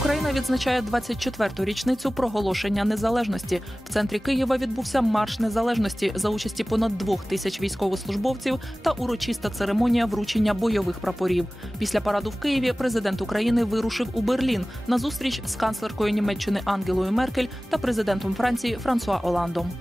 Україна відзначає 24-ту річницю проголошення незалежності. В центрі Києва відбувся марш незалежності за участі понад двох тисяч військовослужбовців та урочиста церемонія вручення бойових прапорів. Після параду в Києві президент України вирушив у Берлін на зустріч з канцлеркою Німеччини Ангелою Меркель та президентом Франції Франсуа Оландом.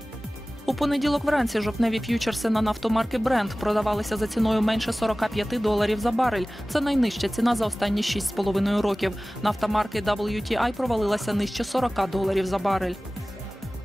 У понеділок вранці жовтневі ф'ючерси на нафтомарки Brent продавалися за ціною менше 45 доларів за барель. Це найнижча ціна за останні 6,5 років. Нафта марки WTI провалилася нижче 40 доларів за барель.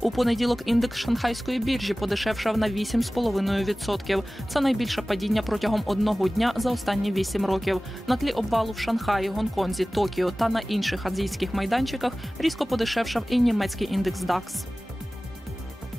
У понеділок індекс шанхайської біржі подешевшав на 8,5%. Це найбільше падіння протягом одного дня за останні 8 років. На тлі обвалу в Шанхаї, Гонконзі, Токіо та на інших азійських майданчиках різко подешевшав і німецький індекс DAX.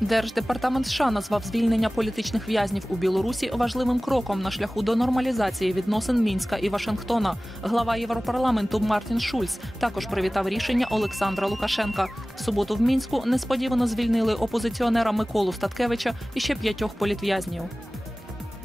Держдепартамент США назвав звільнення політичних в'язнів у Білорусі важливим кроком на шляху до нормалізації відносин Мінська і Вашингтона. Глава Європарламенту Мартін Шульц також привітав рішення Олександра Лукашенка. В суботу в мінську несподівано звільнили опозиціонера Миколу Статкевича і ще п'ятьох політв'язнів.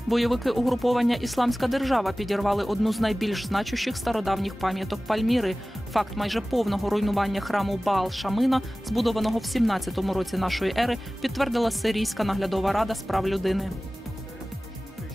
Бойовики угруповання Ісламська держава підірвали одну з найбільш значущих стародавніх пам'яток Пальміри. Факт майже повного руйнування храму Баал Шамина, збудованого в 17-му році нашої ери, підтвердила Сирійська наглядова рада з прав людини.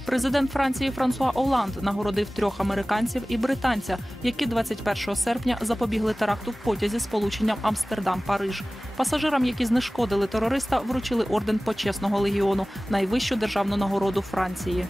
Президент Франції Франсуа Оланд нагородив трьох американців і британця, які 21 серпня запобігли теракту в потязі з полученням Амстердам-Париж. Пасажирам, які знешкодили терориста, вручили орден почесного легіону, найвищу державну нагороду Франції.